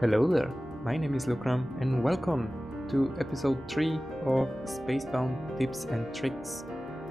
Hello there, my name is Lukkram and welcome to episode 3 of Spacebound Tips and Tricks.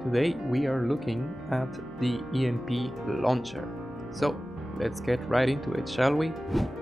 Today we are looking at the EMP launcher. So let's get right into it, shall we?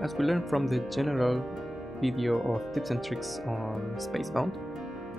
As we learned from the general video of tips and tricks on Spacebound,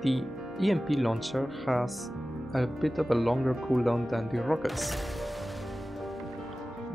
the EMP launcher has a bit of a longer cooldown than the rockets.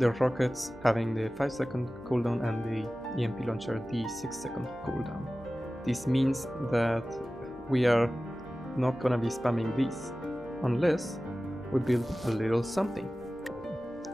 The rockets having the 5 second cooldown and the EMP launcher the 6 second cooldown. This means that we are not gonna be spamming these unless we build a little something.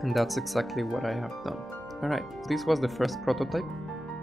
And that's exactly what I have done. Alright, this was the first prototype.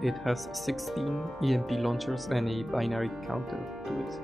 It has 16 EMP launchers and a binary counter to it.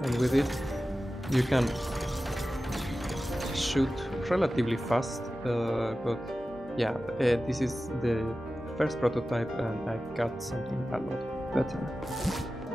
And with it, you can shoot relatively fast, uh, but yeah, uh, this is the first prototype and I've got something a lot better.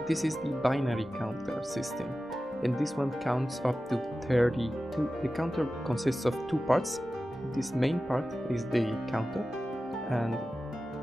This is the binary counter system and this one counts up to 32. The counter consists of two parts. This main part is the counter and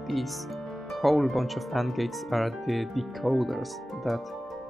this whole bunch of AND gates are the decoders that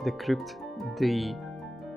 decrypt the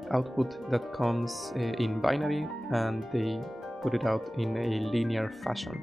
output that comes uh, in binary and they put it out in a linear fashion.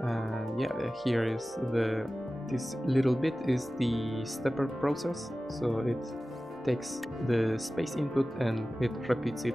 And yeah, here is the this little bit is the stepper process, so it takes the space input and it repeats it.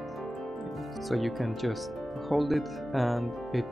So you can just hold it and it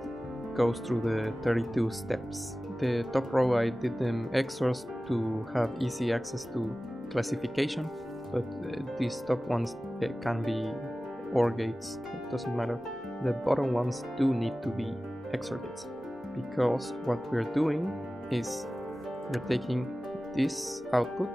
goes through the 32 steps. The top row I did them XORs to have easy access to classification, but uh, these top ones can be OR gates, it doesn't matter. The bottom ones do need to be XOR gates because what we're doing is we're taking this output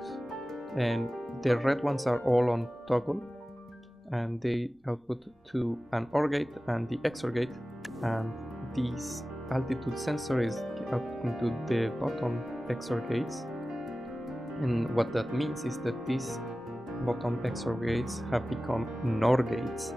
and the red ones are all on toggle and they output to an OR gate and the XOR gate and this altitude sensor is outputting to the bottom XOR gates. And what that means is that these bottom XOR gates have become NOR gates.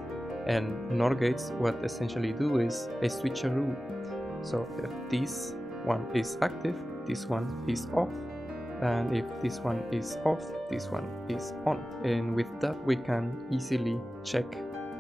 And NOR gates what essentially do is a switcheroo so if this one is active this one is off. And if this one is off this one is on. And with that we can easily check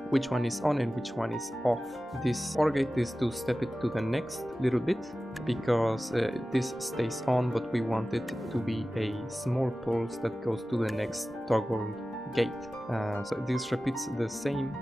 which one is on and which one is off. This OR gate is to step it to the next little bit because uh, this stays on but we want it to be a small pulse that goes to the next toggle gate. Uh, so this repeats the same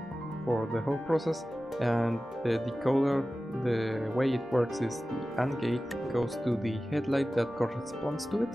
for the whole process and the decoder the way it works is the AND gate goes to the headlight that corresponds to it.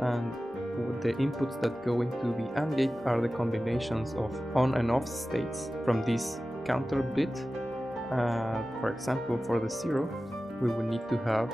And the inputs that go into the AND gate are the combinations of on and off states from this counter bit. Uh, for example for the zero we will need to have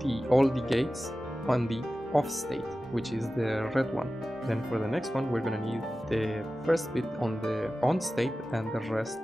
the all the gates on the off state which is the red one. Then for the next one we're gonna need the first bit on the on state and the rest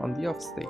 on the off state.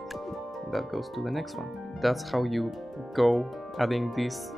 That goes to the next one. That's how you go adding this.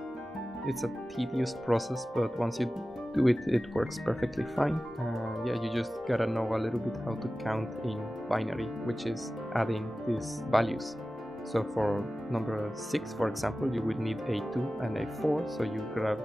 It's a tedious process but once you do it it works perfectly fine. Uh, yeah you just gotta know a little bit how to count in binary which is adding these values. So for number 6 for example you would need a 2 and a 4 so you grab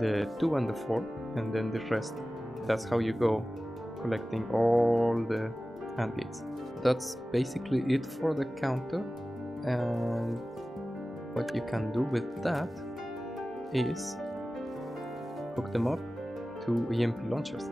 the 2 and the 4 and then the rest. That's how you go collecting all the AND gates that's basically it for the counter and what you can do with that is hook them up to EMP launchers.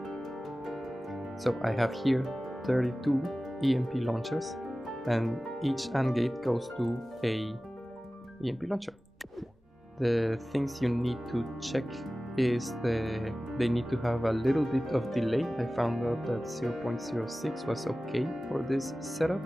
So I have here 32 EMP launchers and each AND gate goes to a EMP launcher the things you need to check is the they need to have a little bit of delay. I found out that 0.06 was okay for this setup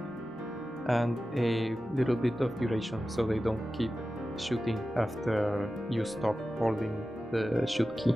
and a little bit of duration so they don't keep shooting after you stop holding the shoot key.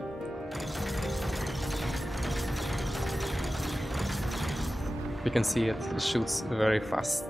You can see it shoots very fast.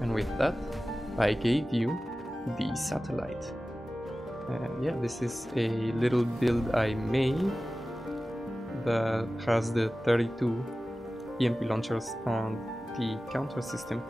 And with that I gave you the satellite. And yeah, this is a little build I made that has the 32 EMP launchers and the counter system.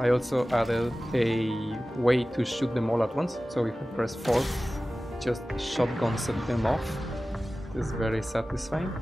I also added a way to shoot them all at once. So if I press 4, just shotgun set them off. It's very satisfying.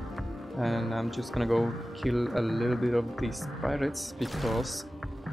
And I'm just gonna go kill a little bit of these pirates because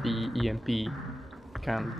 the EMP can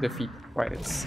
defeat pirates.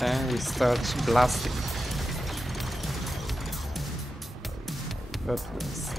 And we start blasting. That was...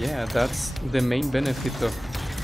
Yeah, that's the main benefit of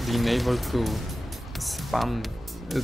being able to spam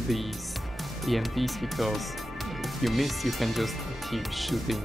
these EMPs because if you miss you can just keep shooting.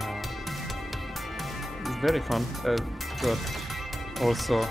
Uh, it's very fun, uh, but also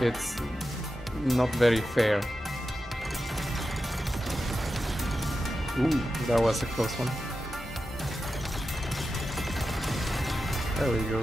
it's not very fair. Ooh, that was a close one. There we go.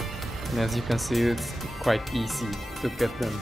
And as you can see, it's quite easy to get them.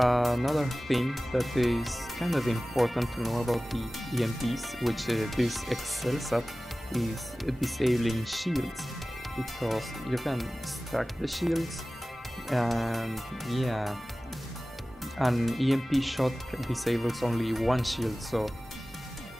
Uh, another thing that is kind of important to know about the EMPs, which uh, this excels at, is disabling shields. Because you can stack the shields and yeah, an EMP shot disables only one shield, so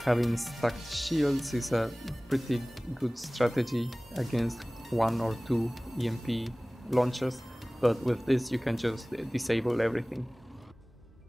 having stacked shields is a pretty good strategy against one or two EMP launchers, but with this you can just disable everything.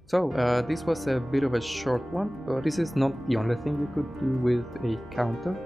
So uh, this was a bit of a short one, but this is not the only thing you could do with a counter.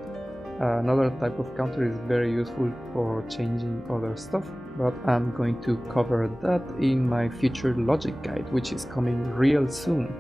Uh, another type of counter is very useful for changing other stuff, but I'm going to cover that in my future logic guide, which is coming real soon.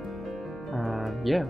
And yeah,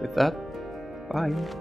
with that, bye!